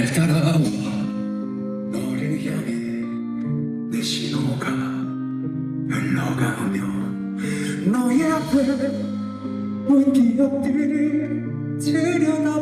날 따라와 너를 향해 내 신호가 흘러가면 너의 앞에 본 기억들을 들여다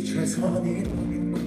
이 최선이라고 믿고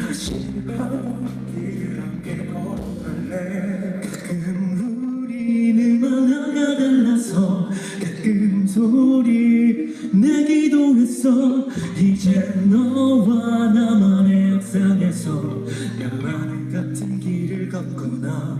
다시 길을 함께 걸을래. 가끔 우리는 만화가 달라서 가끔 소리 내기도 했어. 이제 너와 나만의 역상에서 야만 같은 길을 걷구나.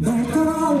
날 따라와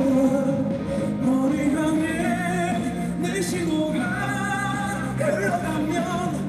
너를 향해 내 신호가 흘러가면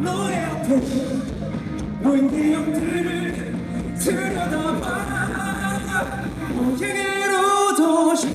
너의 앞에 보인 기억들을 들여다봐 너에게로 도시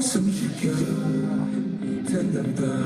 숨쉬겨 듣는다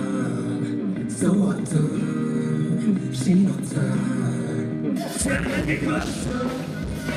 써왔던 신호탄 사랑이 왔어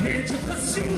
해줘가 신호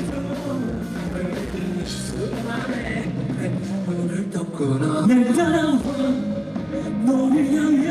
오늘 떴구나. 날 따라와 너를 향해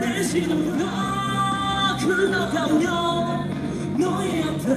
내 신호가 흘러가면 너의 앞에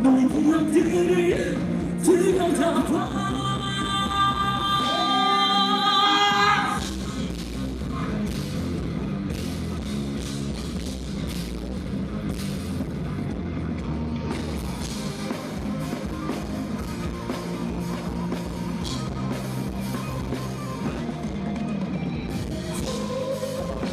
너의 기억들을 들여다봐